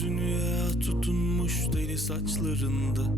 dünya tutunmuş deli saçlarında.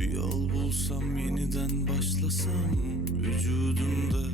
Bir yol bulsam yeniden başlasam vücudumda.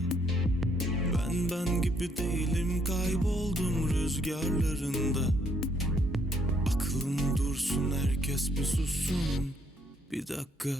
Ben ben gibi değilim kayboldum rüzgarlarında. Aklım dursun herkes bir sussun. Bir dakika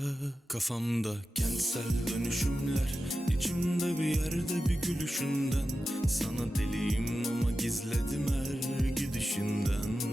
Kafamda kentsel dönüşümler. İçimde bir yerde bir gülüşünden. Sana deliyim ama gizledim her gidişinden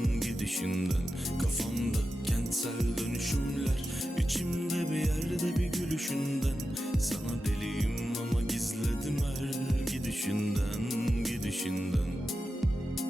Gidişinden Kafamda kentsel dönüşümler içimde bir yerde bir gülüşünden. Sana deliyim ama gizledim her gidişinden Gidişinden.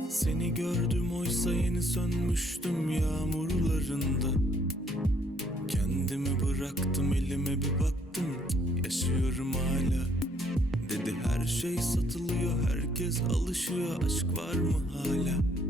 Seni gördüm oysa yeni sönmüştüm yağmurlarında. Kendimi bıraktım elime bir baktım. Yaşıyorum hala. Dedi her şey satılıyor herkes alışıyor. Aşk var mı hala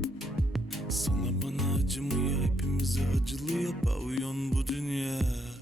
acımıyor hepimize acılıyor pavyon bu dünya.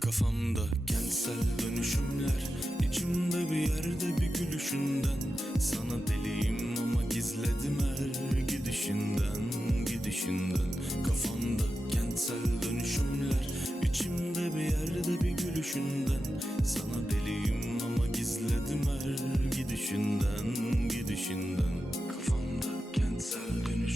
Kafamda kentsel dönüşümler içimde bir yerde bir gülüşünden. Sana deliyim ama gizledim her gidişinden gidişinden. Kafamda kentsel dönüşümler içimde bir yerde bir gülüşünden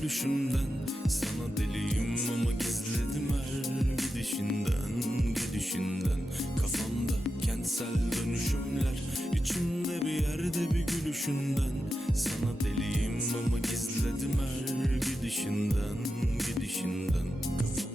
gülüşünden Sana deliyim ama gizledim her gidişinden Gidişinden. Kafamda kentsel dönüşümler içimde bir yerde bir gülüşünden. Sana deliyim ama gizledim her gidişinden Gidişinden. Kafamda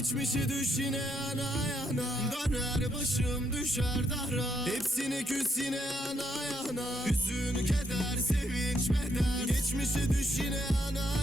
Geçmişe düş yine yana. Yana Döner başım düşer dara. Hepsini küs yine yana. Yana Hüzün keder sevinç beder. Geçmişe düş yine yana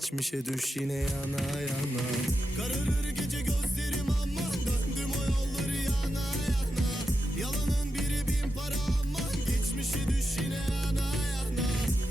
Geçmişe düş yine yana yana. Kararır gece gözlerim aman Döndüm o yolları yana yana. Yalanın biri bin para aman Geçmişe düş yine yana yana.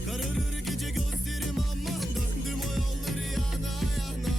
Kararır gece gözlerim aman Döndüm o yolları yana yana.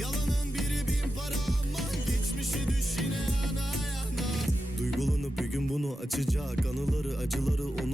Yalanın biri bin para aman Geçmişe düş yine yana yana. Duygulanıp bir gün bunu açacak